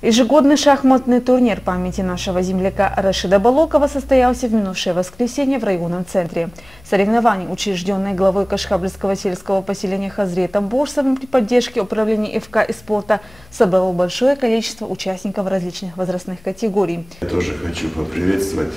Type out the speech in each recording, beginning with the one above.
Ежегодный шахматный турнир памяти нашего земляка Рашида Балокова состоялся в минувшее воскресенье в районном центре. Соревнования, учрежденные главой Кашхабльского сельского поселения Хазретом Борсовым при поддержке управления ФК и спорта, собрало большое количество участников различных возрастных категорий. Я тоже хочу поприветствовать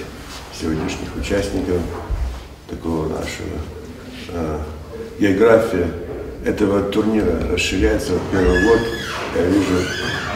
сегодняшних участников такого нашего э, география этого турнира расширяется в первый год. Я вижу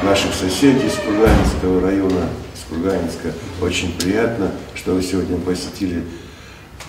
наших соседей из Курганинского района, из Курганинска. Очень приятно, что вы сегодня посетили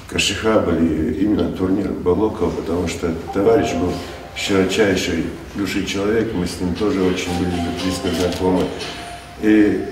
Кашихабль и именно турнир Балокова, потому что товарищ был широчайший души человек, мы с ним тоже очень были близко знакомы. И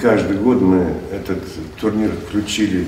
каждый год мы этот турнир включили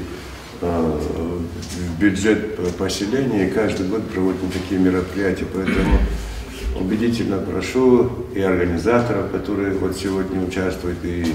э, в бюджет поселения, и каждый год проводим такие мероприятия, поэтому убедительно прошу и организаторов, которые вот сегодня участвуют, и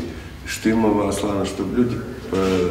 Штымова Аслана, чтобы люди, э,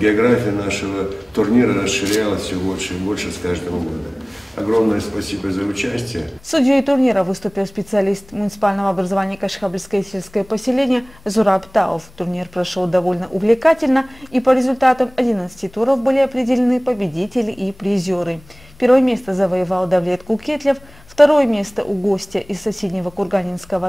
география нашего турнира расширялась все больше и больше с каждым годом. Огромное спасибо за участие. Судьей турнира выступил специалист муниципального образования Кашхабльское сельское поселение Зураб Тауф. Турнир прошел довольно увлекательно, и по результатам 11 туров были определены победители и призеры. Первое место завоевал Давлет Кукетлев, второе место у гостя из соседнего Курганинского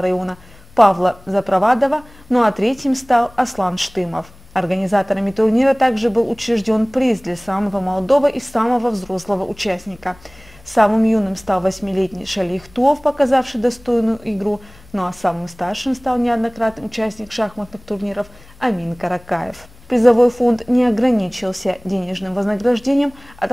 района Павла Запровадова, ну а третьим стал Аслан Штымов. Организаторами турнира также был учрежден приз для самого молодого и самого взрослого участника – Самым юным стал восьмилетний Шалих Туов, показавший достойную игру, ну а самым старшим стал неоднократный участник шахматных турниров Амин Каракаев. Призовой фонд не ограничился денежным вознаграждением от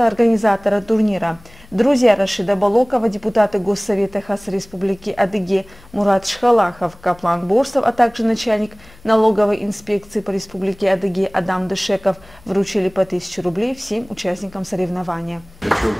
организатора турнира. Друзья Рашида Балокова, депутаты Госсовета Хас Республики Адыге Мурат Шхалахов, Каплан Борсов, а также начальник налоговой инспекции по Республике Адыге Адам Дышеков вручили по 1000 рублей всем участникам соревнования. Хочу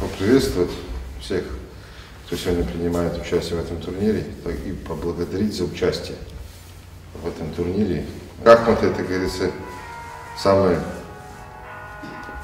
поприветствовать всех, кто сегодня принимает участие в этом турнире, и поблагодарить за участие в этом турнире. Шахмат это, говорится, самая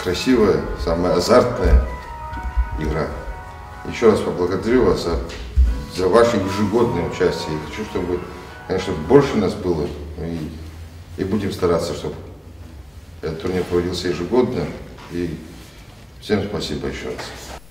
красивая, самая азартная игра. Еще раз поблагодарю вас за, за ваше ежегодное участие. И хочу, чтобы, конечно, больше нас было. И, и будем стараться, чтобы этот турнир проводился ежегодно. И Всем спасибо еще раз.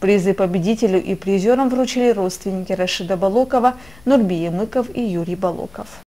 Призы победителю и призерам вручили родственники Рашида Балокова, Нурбия Мыков и Юрий Балоков.